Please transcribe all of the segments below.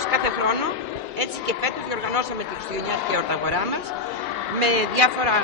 όπως κάθε χρόνο, έτσι και φέτος διοργανώσαμε τη χριστουγεννιάτικη εορταγορά μας με διάφορα.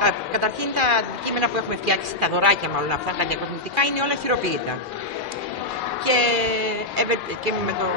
Τα, καταρχήν τα αντικείμενα που έχουμε φτιάξει, τα δωράκια μάλλον αυτά, τα διακοσμητικά, είναι όλα χειροποίητα. Και, και με το,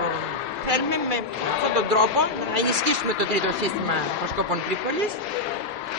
θέλουμε με αυτόν τον τρόπο να ενισχύσουμε το τρίτο σύστημα προσκόπων Τρίπολης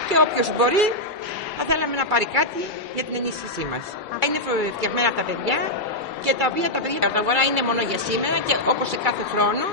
και όποιος μπορεί θα θέλαμε να πάρει κάτι για την ενίσχυσή μας. Είναι φτιαγμένα από τα παιδιά και τα οποία τα παιδιά τα αγορά είναι μόνο για σήμερα και όπως σε κάθε χρόνο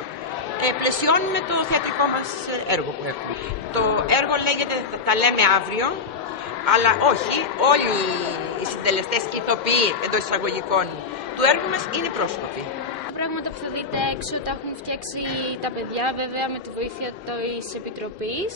ε, πλαισιώνουμε το θεατρικό μας έργο που έχουμε. Το έργο λέγεται «Τα λέμε αύριο», αλλά όχι, όλοι οι συντελεστές ηθοποιοί εντός εισαγωγικών του έργου μας είναι πρόσωποι. Τα πράγματα που θα δείτε έξω τα έχουν φτιάξει τα παιδιά βέβαια με τη βοήθεια της Επιτροπής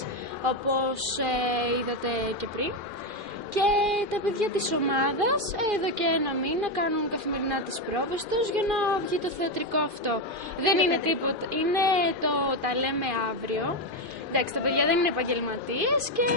όπως ε, είδατε και πριν και τα παιδιά της ομάδας εδώ και ένα μήνα κάνουν καθημερινά τις πρόβες τους για να βγει το θεατρικό αυτό. Δεν είναι τίποτα, είναι το «Τα λέμε αύριο». Εντάξει, τα παιδιά δεν είναι επαγγελματίες και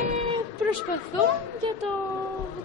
προσπαθούν για το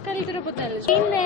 καλύτερο αποτέλεσμα. Είναι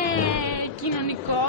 κοινωνικό,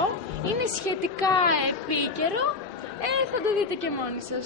είναι σχετικά επίκαιρο ε, θα το δείτε και μόνοι σας.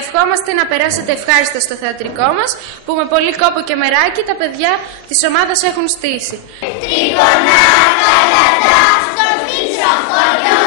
Ευχόμαστε να περάσετε ευχάριστα στο θεατρικό μας, που με πολύ κόπο και μεράκι τα παιδιά της ομάδας έχουν στήσει. Τρίγωνα καλατά στο πίσω χωριό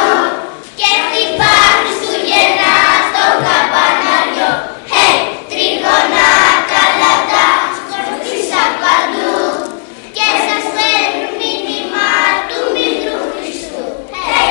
και χτυπά Χριστουγεννά στο καμπαναριό. Hey, τρίγωνα καλατά σκορπίσα παντού και σας φέρνουν μήνυμα του μικρού Χριστού. Hey.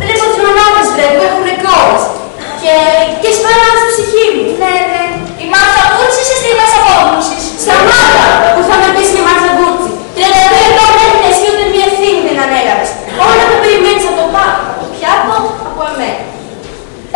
Βλέπω τις μαμάδες βρε που έχουν κόρες και, και σπάρα στη ψυχή μου. Ναι, ναι. Η Μάρθα Κούτσι ή στη Μάσα Πόμπουσης. Σταμάτα που θα με πεις και η Μάρθα Κούτσι. 32 ετών δεν είναι εσύ ούτε μία ευθύνη δεν ανέλαβες. Όλα τα περιμένεις από το πάπα, από το πιάτο, από εμένα.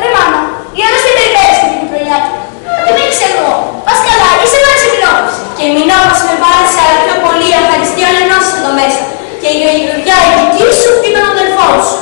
Ρε μάμα, η Άννα στην περιπέτεια στην πρωιά του. Τι μείνεις εγώ. Πας καλά, είσαι μόνο σε μηνόπαυση. Και η μηνόπαυση με πάρεσε αλλά πιο πολύ η ευχαριστία ενώσεις εδώ μέσα. Και η γεωργιά η δική σου ήταν ο αδελφός σου.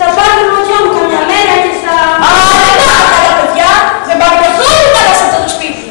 Θα πάρει το ματιό μου καμιά μέρα και θα... Α, δεν πάω καλά παιδιά. Δεν πάω καθόλου καλά σε αυτό το σπίτι.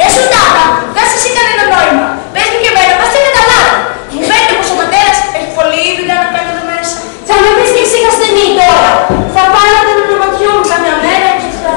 Ρε Σουλτάνα, βγάζει εσύ κανένα νόημα. Πες μου και εμένα, πας είναι καλά. Μου φαίνεται πως ο πατέρας έχει πολύ δουλειά να κάνει εδώ μέσα. Θα με πεις και εσύ ασθενή τώρα. Θα πάρω το ματιό μου καμιά μέρα και θα...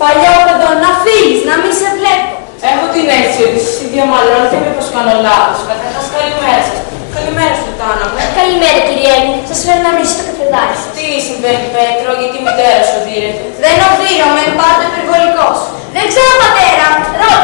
Παλιόπαιδο, να φύγεις, να μην σε βλέπω. Έχω την αίσθηση ότι εσείς οι δύο μαλώνετε μήπως κάνω λάθος. Καταρχάς καλημέρα σας. Καλημέρα Σουλτάνα μου. Καλημέρα κυρία Έλλη. Σας φέρνω να βρεις το καφεδάκι. Τι συμβαίνει Πέτρο, γιατί η μητέρα σου οδύρεται; Δεν οδύρομαι, είμαι πάντα υπερβολικός. Δεν ξέρω πατέρα, ρώτητε.